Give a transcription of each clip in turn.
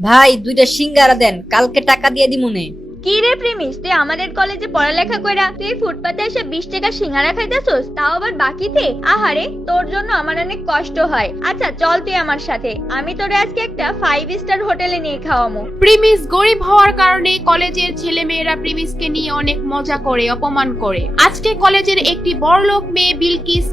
ভাই দুইটা সিঙ্গারা দেন কালকে টাকা দিয়ে দিমুনে। কি রে প্রেমিস? তুই আমাদের কলেজে পড়ালেখা কইরা তুই ফুটপাতে এসে বিশ টাকা সিঙ্গারা খাইতেছস? তাও আবার বাকিতে? আহারে তোর জন্য আমার অনেক কষ্ট হয়। আচ্ছা চল তুই আমার সাথে। আমি তোরে আজকে একটা ফাইভ স্টার হোটেলে নিয়ে খাওয়ামো। প্রিমিস গরিব হওয়ার কারণে কলেজের ছেলে মেয়েরা প্রিমিসকে নিয়ে অনেক মজা করে অপমান করে। আজকে কলেজের একটি বড়লোক মেয়ে বিলকিস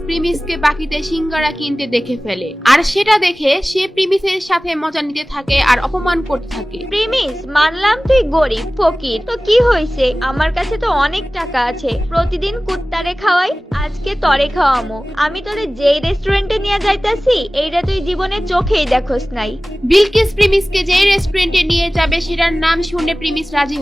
প্রিমিসকে বাকিতে সিঙ্গারা কিনতে দেখে ফেলে। আর সেটা দেখে সে প্রিমিসের সাথে মজা নিতে থাকে আর অপমান করতে থাকে। প্রেমিস মানলাম তুই গরিব ফকির। তো কি হইছে আমার কাছে তো অনেক টাকা আছে। প্রতিদিন কুত্তারে খাওয়াই আজকে তরে খাওয়ামো। আমি তোরে যেই রেস্টুরেন্টে নিয়ে যাইতাছি এইটা তুই জীবনে চোখেই দেখোস নাই। বিলকিস প্রিমিসকে যে রেস্টুরেন্টে নিয়ে যাবে সেটার নাম শুনে প্রিমিস রাজি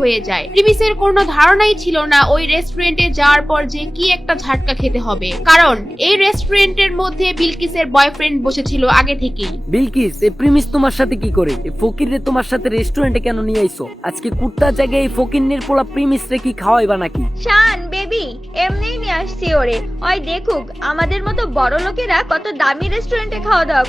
হয়ে যায়। প্রিমিসের কোনো ধারণাই ছিল না ওই রেস্টুরেন্টে যাওয়ার পর যে কি একটা ঝাটকা খেতে হবে। কারণ এই রেস্টুরেন্টের মধ্যে বিলকিসের বয়ফ্রেন্ড বসেছিল আগে থেকেই। বিলকিস এই প্রিমিস তোমার সাথে কি করে? এই ফকিরে তোমার সাথে রেস্টুরেন্টে কেন নিয়ে আইছো আজকে কুর্তার জায়গায় এই ফকিরনের পোলা প্রিমিস রে কি খাওয়াইবা নাকি? শান বেবি এমনিই নিয়ে আসছি ওরে। ওই দেখুক আমাদের মতো বড় লোকেরা কত দামি রেস্টুরেন্টে খাওয়া দাওয়া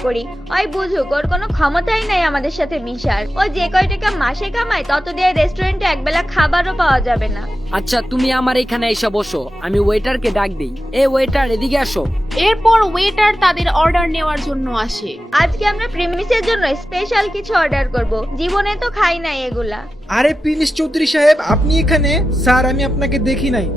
করি। ওই বুঝুক ওর কোনো ক্ষমতাই নাই আমাদের সাথে মিশার। ও যে কয় টাকা মাসে কামায় তত দিয়ে রেস্টুরেন্টে একবেলা খাবারও পাওয়া যাবে না। আচ্ছা তুমি আমার এখানে এসে বসো আমি ওয়েটারকে ডাক দেই। এ ওয়েটার এদিকে আসো। এরপর ওয়েটার তাদের অর্ডার নেওয়ার জন্য আসে। আজকে আমরা প্রেমিসের জন্য স্পেশাল কিছু অর্ডার করব। জীবনে তো খাই নাই এগুলা। আরে প্রিমিস চৌধুরী সাহেব আপনি এখানে? স্যার আমি আপনাকে দেখি নাই।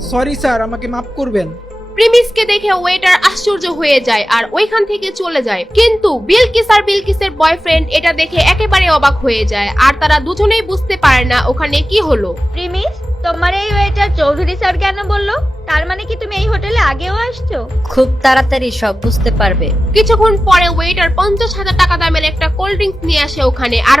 সরি স্যার আমাকে মাফ করবেন। প্রিমিসকে দেখে ওয়েটার আশ্চর্য হয়ে যায় আর ওইখান থেকে চলে যায়। কিন্তু বিলকিস আর বিলকিসের বয়ফ্রেন্ড এটা দেখে একেবারে অবাক হয়ে যায় আর তারা দুজনেই বুঝতে পারে না ওখানে কি হলো। প্রিমিস তোমার এই ওয়েটার চৌধুরী স্যার কেন বলল? তার মানে কি তুমি এই হোটেলে আগেও আসছো? খুব তাড়াতাড়ি সব বুঝতে পারবে। কিছুক্ষণ পরে ওয়েটার পঞ্চাশ হাজার টাকা দামের একটা কোল্ড ড্রিঙ্কস নিয়ে আসে ওখানে আর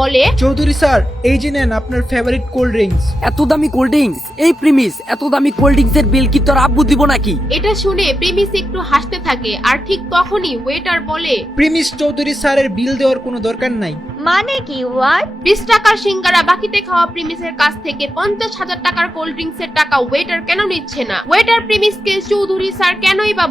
বলে চৌধুরী স্যার এই যে নেন আপনার ফেভারিট কোল্ড ড্রিঙ্কস এত দামি কোল্ড ড্রিঙ্কস এই প্রিমিস এত দামি কোল্ড ড্রিঙ্কস এর বিল কি তোর আব্বু দিব নাকি? এটা শুনে প্রিমিস একটু হাসতে থাকে আর ঠিক তখনই ওয়েটার বলে প্রিমিস চৌধুরী স্যারের বিল দেওয়ার কোনো দরকার নাই। মানে কি হোয়াট বিশ টাকার সিঙ্গারা বাকিতে খাওয়া প্রিমিসের কাছ থেকে পঞ্চাশ হাজার টাকার কোল্ড ড্রিঙ্কস এর টাকা ওয়েটার কেন নিচ্ছে না? ওয়েটার প্রিমিসকে চৌধুরী স্যার কেনই বা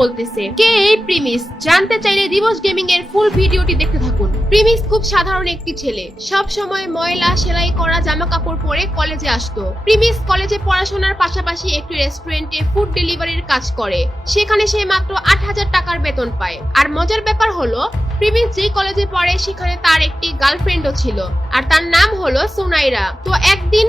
বলতেছে? কে এই প্রিমিস জানতে চাইলে দিবস গেমিং এর ফুল ভিডিওটি দেখতে থাকুন। প্রিমিস খুব সাধারণ একটি ছেলে। সব সময় ময়লা সেলাই করা জামা কাপড় পরে কলেজে আসতো। প্রিমিস কলেজে পড়াশোনার পাশাপাশি একটি রেস্টুরেন্টে ফুড ডেলিভারির কাজ করে। সেখানে সে মাত্র আট হাজার টাকার বেতন পায়। আর মজার ব্যাপার হলো প্রিমিস যে কলেজে পড়ে, সেখানে তার একটি গার্লফ্রেন্ডও ছিল আর তার নাম হলো সুনাইরা। তো একদিন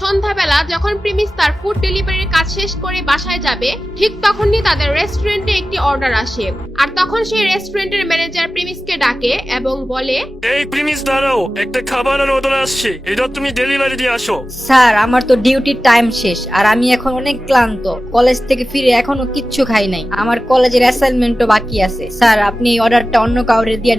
সন্ধ্যাবেলা যখন প্রিমিস তার ফুড ডেলিভারির কাজ শেষ করে বাসায় যাবে ঠিক তখনই তাদের রেস্টুরেন্টে একটি অর্ডার আসে। আর তখন সেই রেস্টুরেন্টের ম্যানেজার প্রিমিসকে ডাকে এবং বলে এই প্রিমিস দাঁড়াও একটা খাবারের অর্ডার আসছে। এটা তুমি ডেলিভারি দিয়ে আসো। স্যার আমার তো ডিউটির টাইম শেষ আর আমি এখন অনেক ক্লান্ত। কলেজ থেকে ফিরে এখনও কিচ্ছু খাই নাই। আমার কলেজের অ্যাসাইনমেন্টও বাকি আছে। স্যার আপনি এই অর্ডারটা অন্য কাউরে দিয়ে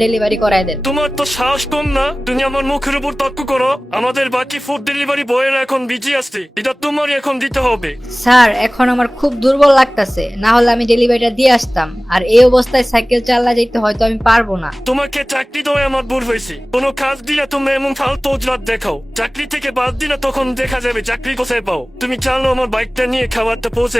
ডেলিভারি করায় দেন। তোমার তো সাহস কম না? তুমি আমার মুখের উপর তর্ক করো। আমাদের বাকি ফুড ডেলিভারি বয়ের এখন বিজি আসছে এটা তোমারই এখন দিতে হবে। স্যার এখন আমার খুব দুর্বল লাগতাছে। না হলে আমি ডেলিভারিটা দিয়ে আসতাম। আর এই অবস্থায় সাইকেল চালা যেতে হয়তো আমি পারব না। তোমাকে চাকরি দেওয়া আমার ভুল হয়েছে। কোনো কাজ দিলে তুমি এমন ফালতু অজলাত দেখাও। চাকরি থেকে বাদ দিলে তখন দেখা যাবে চাকরি কোথায় পাও। তুমি চালো আমার বাইকটা নিয়ে খাবারটা পৌঁছে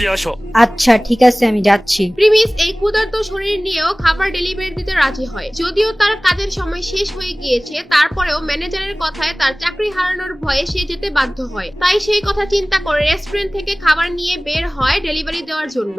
দিয়ে আসো। আচ্ছা ঠিক আছে আমি যাচ্ছি। প্রিমিস এই ক্ষুধার্ত শরীর নিয়েও খাবার ডেলিভারি দিতে রাজি হয়। যদিও তার কাজের সময় শেষ হয়ে গিয়েছে তারপরেও ম্যানেজারের কথায় তার চাকরি হারানোর ভয়ে সে যেতে বাধ্য হয়। তাই সেই কথা চিন্তা করে রেস্টুরেন্ট থেকে খাবার নিয়ে বের হয় ডেলিভারি দেওয়ার জন্য।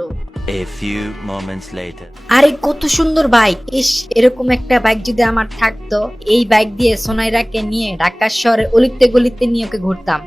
A few moments later. আরে কত সুন্দর বাইক। ইস এরকম একটা বাইক যদি আমার থাকতো এই বাইক দিয়ে সোনাইরাকে নিয়ে ঢাকা শহরে অলিতে গলিতে নিয়ে ওকে ঘুরতাম।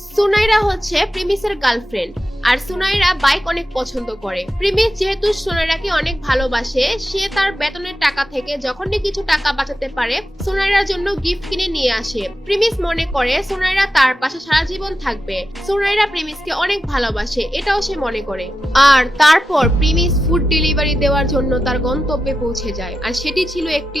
সোনাইরা হচ্ছে প্রিমিসের গার্লফ্রেন্ড। আর সোনাইরা বাইক অনেক পছন্দ করে। প্রিমিস যেহেতু সোনাইরাকে অনেক ভালোবাসে, সে তার বেতনের টাকা থেকে যখনই কিছু টাকা বাঁচাতে পারে, সুনাইরার জন্য গিফট কিনে নিয়ে আসে। প্রিমিস মনে করে সুনাইরা তার পাশে সারা জীবন থাকবে। সোনাইরা প্রিমিসকে অনেক ভালোবাসে, এটাও সে মনে করে। আর তারপর প্রিমিস ফুড ডেলিভারি দেওয়ার জন্য তার গন্তব্যে পৌঁছে যায়, আর সেটি ছিল একটি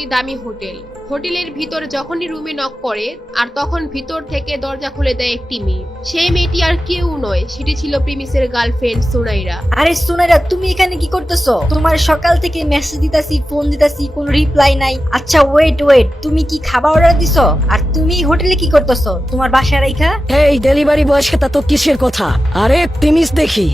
দামি হোটেল। হোটেলের ভিতর যখনই রুমে নক করে আর তখন ভিতর থেকে দরজা খুলে দেয় একটি মেয়ে। সেই মেয়েটি আর কেউ নয় সেটি ছিল প্রিমিসের গার্লফ্রেন্ড সুনাইরা। আরে সোনাইরা তুমি এখানে কি করতেছো? তোমার সকাল থেকে মেসেজ দিতাছি ফোন দিতাছি কোনো রিপ্লাই নাই। আচ্ছা ওয়েট ওয়েট তুমি কি খাবার অর্ডার দিছো? আর তুমি হোটেলে কি করতেছো? তোমার বাসা রাইখা? এই ডেলিভারি বয়স তা তো কিসের কথা? আরে প্রিমিস দেখি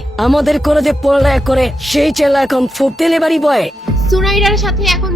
আমাদের কলেজে পড়ালেখা করে সেই চেলা এখন ফুড ডেলিভারি বয় সুনাইরার সাথে এখন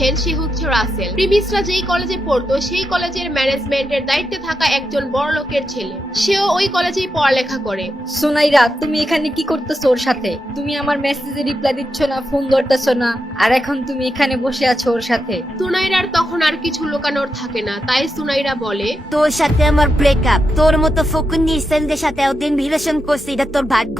যাকে দেখছেন সে হচ্ছে রাসেল। প্রিমিসরা যেই কলেজে পড়তো সেই কলেজের ম্যানেজমেন্টের দায়িত্বে থাকা একজন বড় লোকের ছেলে। সেও ওই কলেজেই পড়ালেখা করে। সোনাইরা তুমি এখানে কি করতেছো ওর সাথে? তুমি আমার মেসেজে রিপ্লাই দিচ্ছ না ফোন ধরতেছো না আর এখন তুমি এখানে বসে আছো ওর সাথে? সুনাইরার তখন আর কিছু লুকানোর থাকে না তাই সুনাইরা বলে তোর সাথে আমার ব্রেকআপ তোর মতো ফকুন্নি সেলদের সাথে ওদিন রিলেশন করছি এটা তোর ভাগ্য।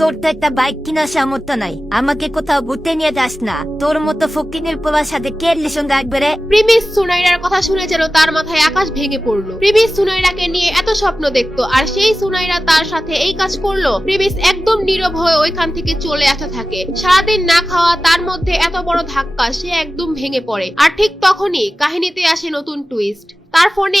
তোর তো একটা বাইক কেনার সামর্থ্য নাই আমাকে কোথাও ঘুরতে নিয়ে যাস না। তোর মতো ফকিনের পোলার সাথে কে রিলেশন রাখবে রে প্রিমিস সুনাইরার কথা শুনে যেন তার মাথায় আকাশ ভেঙে পড়ল। প্রিমিস সুনাইরাকে নিয়ে এত স্বপ্ন দেখতো, আর সেই সুনাইরা তার সাথে এই কাজ করল। প্রিমিস একদম নীরব হয়ে ওইখান থেকে চলে আসতে থাকে। সারাদিন না খাওয়া, তার মধ্যে এত বড় ধাক্কা, সে একদম ভেঙে পড়ে। আর ঠিক তখনই কাহিনীতে আসে নতুন টুইস্ট তার ফোনে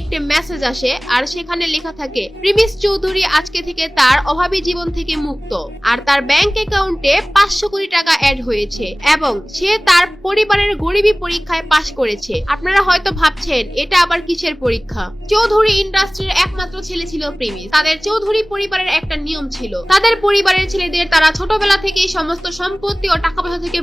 একটি মেসেজ আসে আর সেখানে লেখা থাকে, প্রিমিস চৌধুরী আজকে থেকে তার অভাবী জীবন থেকে মুক্ত। আর তার ব্যাংক অ্যাকাউন্টে পাঁচশো কোটি টাকা অ্যাড হয়েছে এবং সে তার পরিবারের গরিবী পরীক্ষায় পাশ করেছে। আপনারা হয়তো ভাবছেন, এটা আবার কিসের পরীক্ষা? চৌধুরী ইন্ডাস্ট্রির একমাত্র ছেলে ছিল প্রিমিস। তাদের চৌধুরী পরিবারের একটা নিয়ম ছিল। তাদের পরিবারের ছেলেদের তারা ছোটবেলা থেকেই সমস্ত সম্পত্তি ও টাকা পয়সা থেকে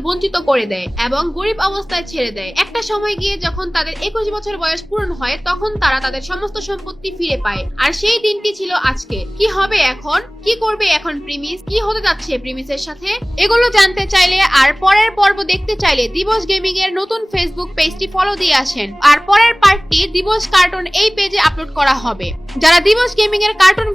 বঞ্চিত করে দেয় এবং গরিব অবস্থায় ছেড়ে দেয়। একটা সময় গিয়ে যখন তাদের একুশ বছর বয়স পূরণ হয় তখন তারা তাদের সমস্ত সম্পত্তি ফিরে পায়। আর সেই দিনটি ছিল আজকে। কি হবে এখন? কি করবে এখন প্রিমিস? কি হতে যাচ্ছে প্রিমিসের সাথে? এগুলো জানতে চাইলে আর পরের পর্ব দেখতে চাইলে দিবস গেমিং এর নতুন ফেসবুক পেজটি ফলো দিয়ে আসেন। আর পরের পার্টটি দিবস কার্টুন এই পেজে আপলোড করা হবে। যারা দিবস গেমিং এর কার্টুন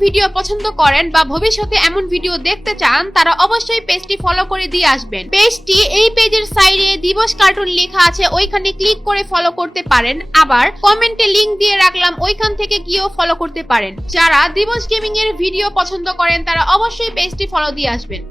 ভিডিও পছন্দ করেন বা ভবিষ্যতে এমন ভিডিও দেখতে চান, তারা অবশ্যই পেজটি ফলো করে দিয়ে আসবেন। পেজটি এই পেজের সাইডে দিবস কার্টুন লেখা আছে, ওইখানে ক্লিক করে ফলো করতে পারেন। আবার কমেন্টে লিংক দিয়ে রাখলাম, ওইখান থেকে গিয়েও ফলো করতে পারেন। যারা দিবস গেমিং এর ভিডিও পছন্দ করেন, তারা অবশ্যই পেজটি ফলো দিয়ে আসবেন।